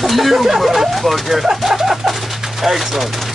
you motherfucker. Excellent.